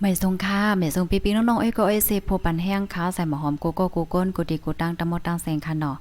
ไม่ทรงค่าไม่ทรงปีปีน้องๆเอ้ยก็เอ้ยเซโพปันแห้งขาวใส่หมอหอมโกโก้กูก้นกูดีกูตั้งตะมดตั้งแสงค่ะเนาะ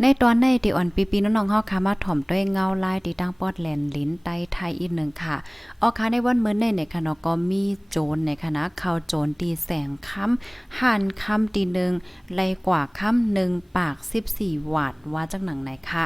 ในตอนในที่อ่อนปีปีน้องๆเฮาค่ะมาถ่อมด้วยเงาลายที่ตั้งปอดแหลนลิ้นไตไทยอีกหนึ่งค่ะออกค่ะในวันมื้อในเนี่ยค่ะเนาะก็มีโจรในคณะเข้าโจรตีแสงค้ำหันค้ำตีหนึ่งไลกว่าค้ำหนึ่งปาก 14วาดว่าจังหนังไหนค่ะ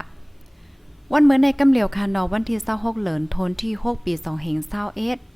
วันเหมือนในกำเหลียวค่ะนาะวันที่26เหลินทนที่6ปี2เฮง21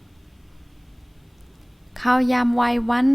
ข้าวยามวัยวัน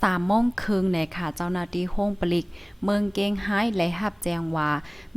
สามโมงครึ่งเนี่ยค่ะ เจ้าหน้าที่โฮงปลิก เมืองเกงไฮและหับแจงว่า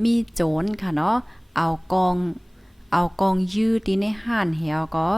มีโจรค่ะเนาะเอากอง เอากองยื้อตีในห้านเหี่ยวก็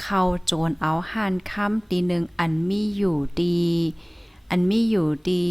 เข้าโจรเอาห้านค้ำตีหนึ่งอันมีอยู่ดี อันมีอยู่ดี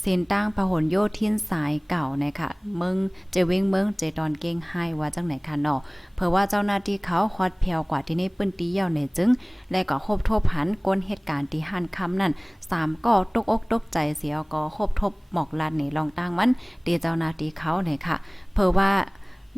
เส้นตั้งพหลโยธินสายเก่านะคะเมืองเจเวงเมืองเจดอนเก้งให้ว่าจังไหนคะเนาะเพราะว่าเจ้าหน้าที่เขาฮอดแผ่วกว่าที่ในปื้นตีเหี่ยวเนี่ยจึง และก็คบทบหันกลเหตุการณ์ที่หันคำนั่นสามก็ตกอกตกใจเสียก็คบทบหมอกลันนี่ลองตั้งมันตีเจ้าหน้าที่เขาเนี่ยค่ะเพราะว่า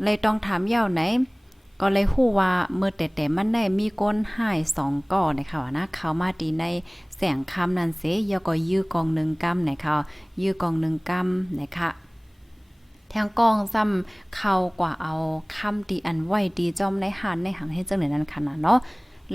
เลยต้องถามเหี่ยวไหน ก็เลยฮู้ว่าเมื่อแต่แต่มันได้มีก้นหายสองก่อนะคะว่านะเขามาดีในแสงคำนั้นเสยก็ยื้อกองหนึ่งกำนะคะยื้อกองหนึ่งกำนะคะแทงกองซ้ำเข้ากว่าเอาคำตีอันไหวดีจอมในหานในหังให้จังไหนนั้นขนาดเนาะ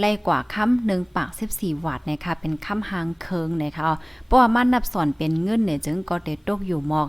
ไล่กว่าคำหนึ่งปาก14วัตต์นะคะเป็นคำหางเคิงนะคะเพราะว่ามันนับสอนเป็นเงินเนี่ยจึงก็ได้ตกอยู่หมอก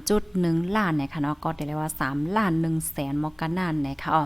3.1 ล้านนะคะเนาะก็ได้เรียกว่า 3 ล้าน1แสนมอกกันนั่นนะคะอ๋อ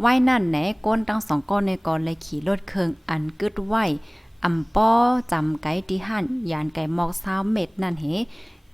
ไว้นั่นแหนก้นทั้งสองก้นในกอนเลยขี่รถเครื่องอันกึดไว้อำป้อจำไกที่หันยานไก่หมอกซาวเม็ดนั่นเห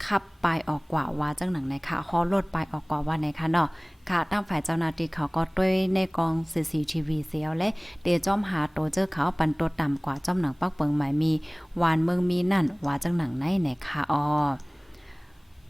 ขับไปออกกว่าว่าจังหนังไหนค่ะฮอรถไปออกกว่าว่าไหนคะเนาะค่ะตั้งฝ่ายเจ้าหน้าที่เขาก็ด้วยในกอง CCTV เสียวและเดจ้อมหาโตเจอเขาปันตัวต่ำกว่าจ้อมหนังปักเปิงหมายมีวานเมืองมีนั่นว่าจังหนังไหนไหนค่ะอ๋อ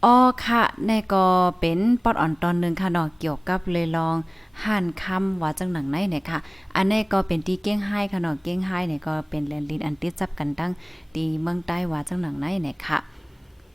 อ๋อค่ะในก็เป็นปอดอ่อนตอนหนึ่งค่ะเนาะเกี่ยวกับเลยลองห่านคำว่าจังหนังไหนเนี่ยค่ะ อันนี้ก็เป็นที่เก้งไห้ค่ะเนาะเก้งไห้เนี่ยก็เป็นแลนลินอันติดจับกันตั้งตีเมืองใต้ว่าจังหนังไหนเนี่ยค่ะ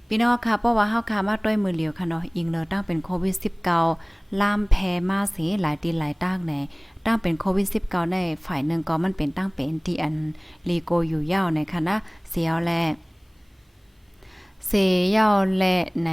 พี่น้องค่ะเพราะว่าเฮาค่ะมาด้วยมือเหลียวค่ะเนาะอิงเลยตั้งเป็นโควิด -19 ลามแพร่มาเสีหลายตีหลายตั้งแน่ตั้งเป็นโควิด -19 ในฝ่ายหนึ่งก็มันเป็นตั้งเป็นที่อันลีโกอยู่ยาวในคณะเสียวแล เสเยาและใน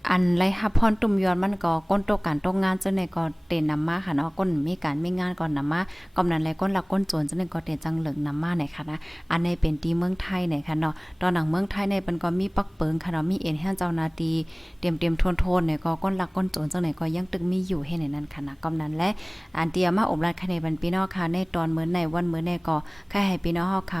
อันไรฮับพรตุ่มยอนมันก็ก้นตกการตกงานจังได๋ก็เตนนำมาค่ะเนาะก้นมีการมีงานก่อนนำมากำนั้นแลก้นหลักก้นโจรจังได๋ก็เตจังเหลิงนำมาไหนค่ะนะอันในเป็นที่เมืองไทยไหนค่ะเนาะตอนหนังเมืองไทยในมันก็มีปักเปิงค่ะเนาะมีเอ็นแห่เจ้านาที่เตรียมๆทนๆเนี่ยก็ก้นหลักก้นโจรจังได๋ก็ยังตึกมีอยู่ให้ในนั้นค่ะนะกำนั้นและอันเตียมาอบรัดคะแนนบันพี่น้องค่ะในตอนเมื้อในวันเมื้อในก็แค่ให้พี่น้องเฮาค่ะ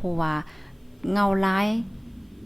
ฮู้ว่าเงาลาย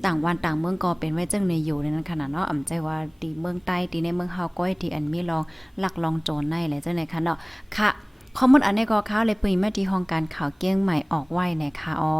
ต่างวันต่างเมืองก็เป็นไว้จังในอยู่ในนั้นขนาดเนาะอ่ำใจว่าตีเมืองใต้ตีในเมืองเฮาก้อยที่อันมีลองหลักลองโจรในแหละจังได๋คะเนาะค่ะข้อมูลอันนี้ก็ค้าวเลยปุยมาที่ห้องการข่าวเกี้ยงใหม่ออกไว้นะคะอ๋อ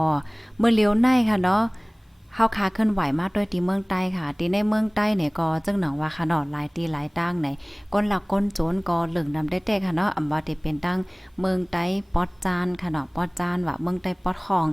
เมื่อเลี้ยวในค่ะเนาะเฮาคาเคลื่อนไหวมากด้วยที่เมืองใต้ค่ะที่ในเมืองใต้เนี่ยก็จังหนังว่าค่ะเนาะหลายตีหลายตั้งไหนก้นหลักก้นโจรก็เหลืองนำได้แต่ค่ะเนาะอำว่าที่เป็นตั้งเมืองใต้ปอดจานค่ะเนาะปอดจานว่าเมืองใต้ปอดของ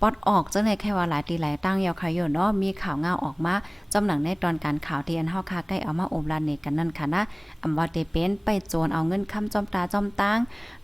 ปอดออกจังได๋แค่ว่าหลายตีหลายตั้งยาวค่ะอยู่เนาะมีข่าวงาออกมาจำหนังในตอนการข่าวที่อันเฮาคาใกล้เอามาอบรันนี่กันนั่นค่ะนะอำว่าเตเป็นไปโจรเอาเงินค้ำจอมตาจอมตาง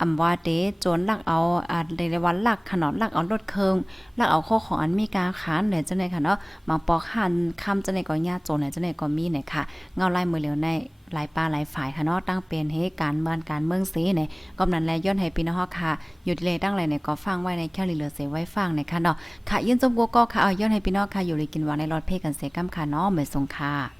อำว่าเตโจรลักเอาอ่าในวันลักขนอดลักเอารถเคิงลักเอาข้อของอันมีการขานเนี่ยจังได๋ค่ะเนาะบางปอกหันค้ำจังได๋ก็ญาโจรเนี่ยจังได๋ก็มีเนี่ยค่ะเงาลายมือเหลียวใน หลายป้าหลายฝ่ายค่ะเนาะตั้งเป็นเหตุการณ์บ้านการเมืองซีเนี่ยก็นั้นแลย้อนให้พี่น้องค่ะอยู่ที่เลยตั้งไรเนี่ยก็ฟังไว้ในแค่เหลือเสียไว้ฟังในค่ะเนาะค่ะยินจมกัวก็ค่ะเอาย้อนให้พี่น้องค่ะอยู่เลยกินหวานในรถเพกันเสกำค่ะเนาะเหมือนสงค่ะ